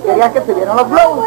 querían que se vieran los globos.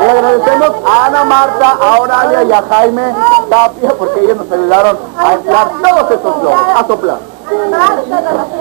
Le agradecemos a Ana Marta, a Oralia y a Jaime Tapia porque ellos nos ayudaron a inflar todos estos globos, a soplar.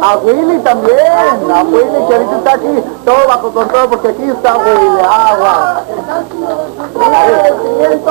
A Willy también, a Willy que ahorita está aquí, todo bajo control porque aquí está Willy, agua.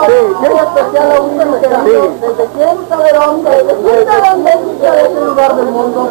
Sí, especial a Willy que desde quién sabe dónde, desde quién sabe dónde, de ese lugar del mundo,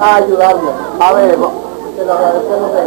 a ayudarnos. A ver, te lo agradecemos de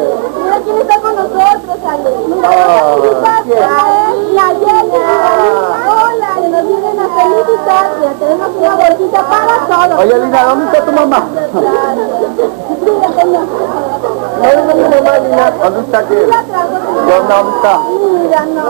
Mira quién está con nosotros, Ale. Mira, Ah, ¿quién? la Jenny. Hola, y nos vienen a felicitar. Ya tenemos una bolsita para todos. Oye, Lina, ¿dónde está tu mamá? Mira. ¿Dónde está mamá, Lina? ¿Dónde está trajo. ¿Dónde, está? Mira, no.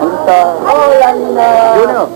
¿Dónde está? Hola, Lina. Junior.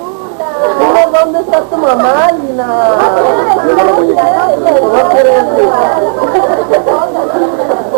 Dime, ¿dónde está tu mamá, Lina? No.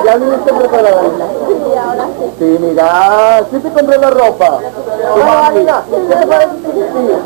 ¿Ya viniste preparada, Lina? Sí, mira, sí te compré la ropa. Hola, Lina, ¿qué te parece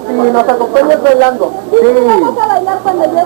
si, nos acompañas bailando? Sí. Vamos a bailar cuando yo.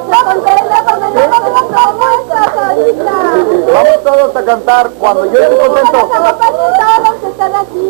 Vamos todos a cantar cuando yo esté contento.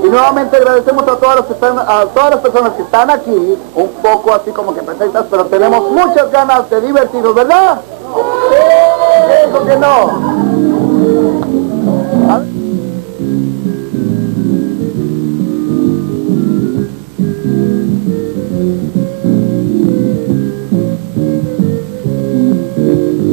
Y nuevamente agradecemos a todas las que están, a todas las personas que están aquí, un poco así como que perfectas, pero tenemos muchas ganas de divertirnos, ¿verdad? Sí, ¿por qué? ¿Ah?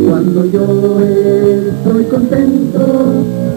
Cuando yo estoy contento,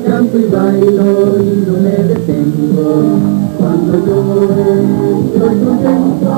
canto y bailo y no me detengo. Cuando yo estoy contento,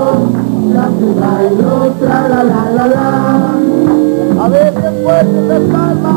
canto y bailo, tra la la la la. A ver, bien fuertes las palmas.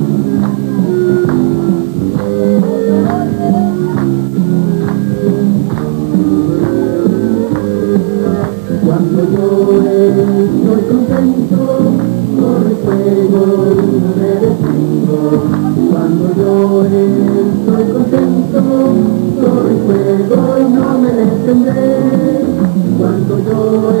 Cuando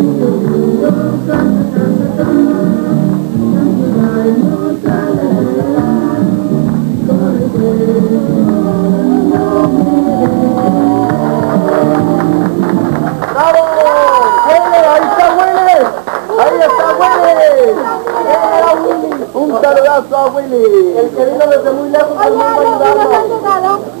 A Willy. El que vino desde muy lejos Oye, mundo a Ale, ¿sí nos han llegado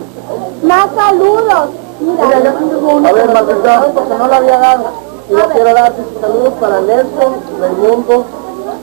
más saludos. Mira, Mira, yo tengo uno. A ver, Martita, porque no la había dado. Y yo quiero darte saludos para Nelson, Raimundo,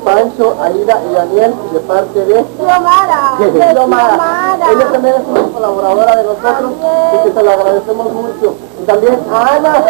Pancho, Aida y Daniel, de parte de Xiomara. Ella también es una colaboradora de nosotros y que se lo agradecemos mucho. Y también a Ana.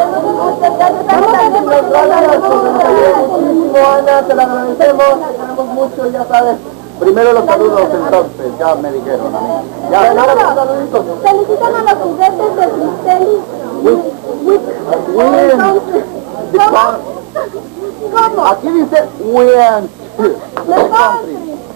Muchísimo, Ana, te lo agradecemos, te queremos mucho, ya sabes. Primero los saludos entonces, ya me dijeron a mí. Ya. Felicitan a los juguetes de Cristeli. Win. ¿Cómo? ¿Cómo? Aquí dice country.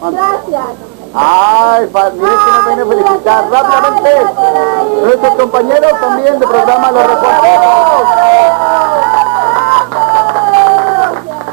Gracias. Ay, mire que nos viene a felicitar rápidamente. Nuestros compañeros también de programa Los Reporteros.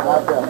Gracias.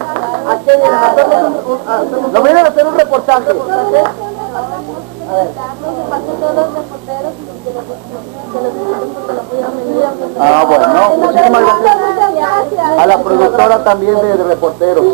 Aquí vienen a un- a Nos vienen a hacer un reportaje. Ah, bueno, muchísimas gracias. A la productora también de, de reporteros.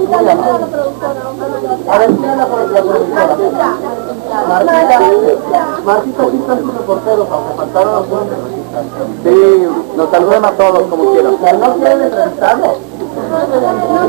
A ver, ¿quién es la, pro- la productora? Martita. Martita sí está en sus reporteros, aunque faltaron algunos. Sí, nos saludan a todos como quieran. No quieren entrevistarnos.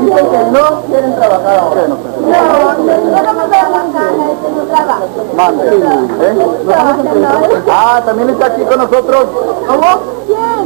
Dicen que no quieren trabajar ahora. No, yo no este no trabajo. Mande. ¿Eh? Ah, también está aquí con nosotros. ¿Cómo?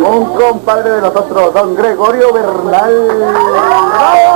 Un compadre de nosotros, don Gregorio Bernal. ¡Bravo!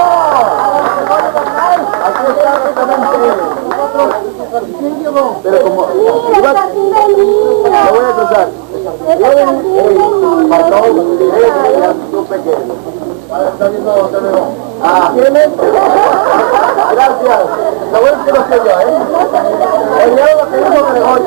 Aquí está. ¿Quién llegó? Pero como... Mira, está niño. Lo voy a cruzar. Pasó, ya supe que... Ahora está viendo, te veo. Ah. Gracias. Lo bueno es que no ¿eh? El lo que dijo Gregorio,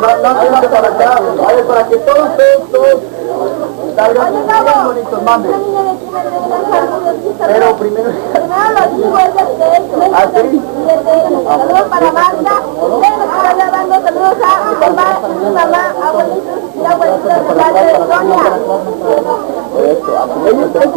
no, no tiene que para acá. A ver, para que todos, salgan bien bonitos, mande. Pero primero... ¿Ah, sí? Saludos para. Déjenme que vaya dando saludos a mi mi mamá, abuelitos y abuelitos de parte de Sonia. Eso, están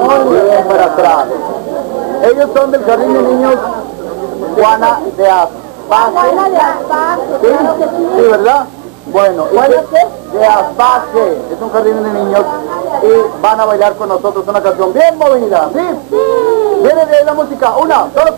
Muy bien para atrás. Ellos son del Jardín de Niños Juana de Aspace. Juana de Aspace, ¿Sí? claro que sí. Sí, ¿verdad? Bueno, y de Aspace. Es un jardín de niños y van a bailar con nosotros una canción bien movida. ¿Sí? Viene de la música. Una, dos, tres.